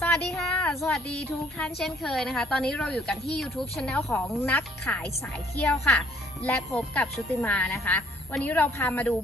สวัสดีค่ะ สวัสดีทุกท่านเช่นเคยนะคะ ตอนนี้เราอยู่กันที่ YouTube Channel ของนักขายสายเที่ยวค่ะ และพบกับชุติมานะคะ วันนี้เราพามาดู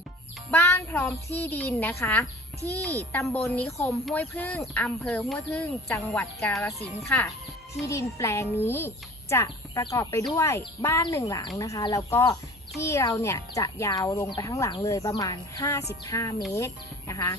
บ้านพร้อมที่ดินนะคะ ที่ตำบลนิคมห้วยพึ่งอำเภอห้วยพึ่ง จังหวัดกาฬสินธุ์ค่ะ ที่ดินแปลงนี้จะประกอบไปด้วยบ้านหนึ่งหลังนะคะ แล้วก็ที่เราเนี่ยจะยาวลงไปทั้งหลังเลยประมาณ 55 เมตรนะคะ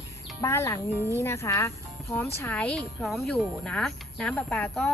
บ้านหลังนี้นะคะ พร้อมใช้พร้อมอยู่นะ น้ำประปาก็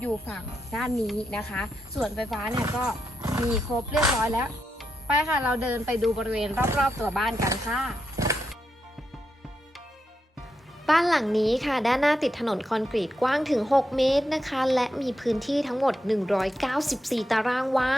อยู่ฝั่งด้านนี้นะคะ ส่วนไฟฟ้าเนี่ยก็มีครบเรียบร้อยแล้ว ไปค่ะเราเดินไปดูบริเวณรอบๆตัวบ้านกันค่ะบ้านหลังนี้ค่ะ ด้านหน้าติดถนนคอนกรีตกว้างถึง 6 เมตรนะคะ และมีพื้นที่ทั้งหมด 194 ตารางวา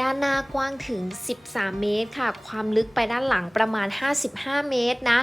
ด้านหน้ากว้างถึง 13 เมตรค่ะ ความลึกไปด้านหลังประมาณ 55 เมตรนะ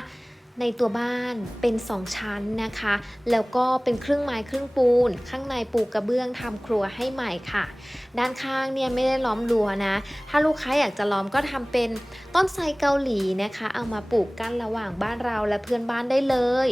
ในตัวบ้านเป็น2ชั้นนะคะ แล้วก็เป็นครึ่งไม้ครึ่งปูน ข้างในปูกระเบื้องทำครัวให้ใหม่ค่ะ ด้านข้างเนี่ยไม่ได้ล้อมรั้วนะ ถ้าลูกค้าอยากจะล้อมก็ทำเป็นต้นไทรเกาหลีนะคะ เอามาปลูกกั้นระหว่างบ้านเราและเพื่อนบ้านได้เลย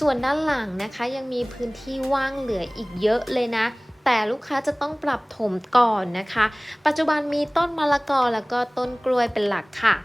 ส่วนด้านหลังนะคะยังมีพื้นที่ว่างเหลืออีกเยอะเลยนะแต่ลูกค้าจะต้องปรับถมก่อนนะคะ ปัจจุบันมีต้นมะละกอแล้วก็ต้นกล้วยเป็นหลักค่ะ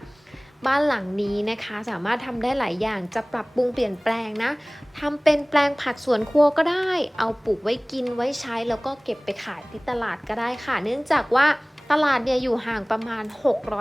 บ้านหลังนี้นะคะ สามารถทำได้หลายอย่างจะปรับปรุงเปลี่ยนแปลงนะทำเป็นแปลงผักสวนครัวก็ได้ เอาปลูกไว้กินไว้ใช้ แล้วก็เก็บไปขายที่ตลาดก็ได้ค่ะ เนื่องจากว่าตลาดเนี่ยอยู่ห่างประมาณ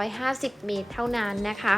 650 เมตรเท่านั้นนะคะ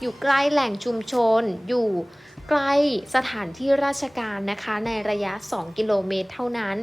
อยู่ใกล้แหล่งชุมชน อยู่ใกล้สถานที่ราชการนะคะ ในระยะ 2 กิโลเมตรเท่านั้น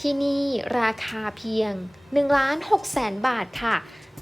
ที่นี่ราคาเพียง1ล้าน6แสนบาทค่ะ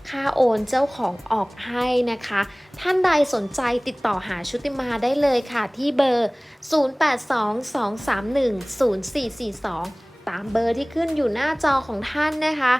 ค่าโอนเจ้าของออกให้นะคะ ท่านใดสนใจติดต่อหาชุติมาได้เลยค่ะที่เบอร์ 0822310442 ตามเบอร์ที่ขึ้นอยู่หน้าจอของท่านนะคะ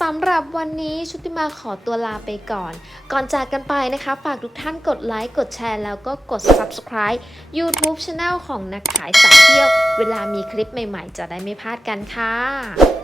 สำหรับวันนี้ชุติมาขอตัวลาไปก่อน ก่อนจากกันไปนะคะ ฝากทุกท่านกดไลค์กดแชร์ แล้วก็กด subscribe YouTube Channel ของนักขายสายเที่ยว เวลามีคลิปใหม่ๆ จะได้ไม่พลาดกันค่ะ